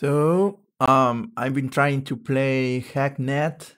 So, um, I've been trying to play Hacknet.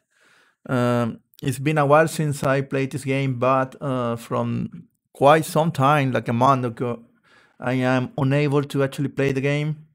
Um, it's been a while since I played this game, but uh, from quite some time, like a month ago, I am unable to actually play the game.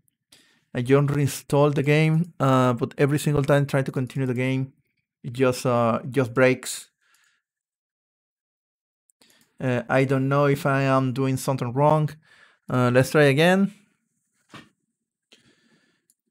I just reinstalled the game, uh, but every single time I try to continue the game, it just uh, just breaks. Uh, I don't know if I am doing something wrong. Uh, let's try again.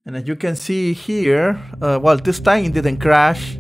And as you can see here, uh, well, this time it didn't crash,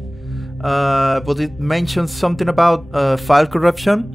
uh, but it mentions something about uh, file corruption.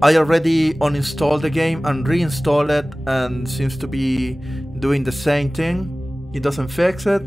I already uninstalled the game and reinstalled it and seems to be doing the same thing. It doesn't fix it.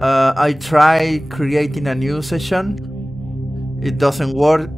Uh, I try creating a new session. It doesn't work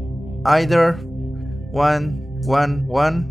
either. One, one, one,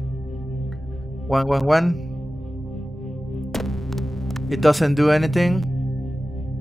one, one, one it doesn't do anything.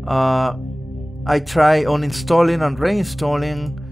Uh, I try uninstalling and reinstalling.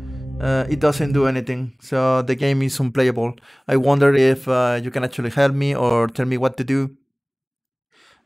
Uh, it doesn't do anything. So the game is unplayable. I wonder if uh, you can actually help me or tell me what to do.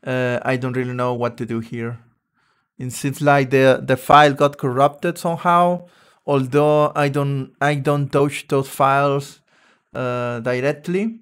Uh, I don't really know what to do here. It seems like the the file got corrupted somehow. Although I don't I don't touch those files uh, directly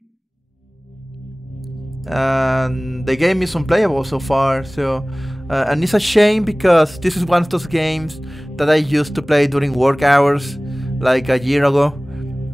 and the game is unplayable so far. So, uh, and it's a shame because this is one of those games that I used to play during work hours, like a year ago.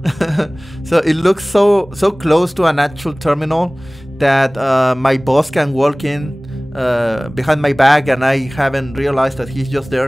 so it looks so so close to an actual terminal that uh, my boss can walk in uh, behind my back, and I haven't realized that he's just there,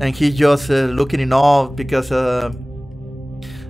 and he's just uh, looking in awe because uh,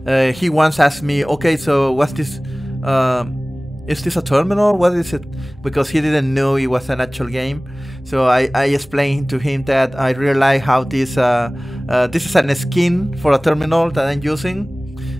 uh, he once asked me, "Okay, so what's this?" Is this a terminal? What is it? Because he didn't know it was an actual game. So I, I explained to him that I realized how this uh, uh, this is a skin for a terminal that I'm using.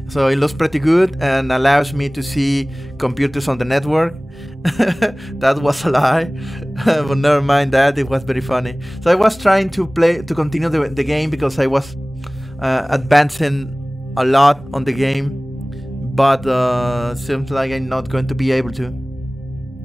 So it looks pretty good and allows me to see computers on the network. that was a lie, but never mind that. It was very funny. So I was trying to play to continue the, the game because I was uh, advancing a lot on the game but uh, seems like I'm not going to be able to.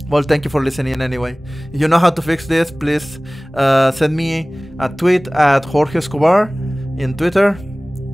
Well, thank you for listening anyway. If you know how to fix this, please uh, send me a tweet at Jorge Escobar in Twitter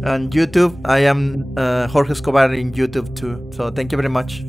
and YouTube. I am uh, Jorge Escobar in YouTube too. So thank you very much.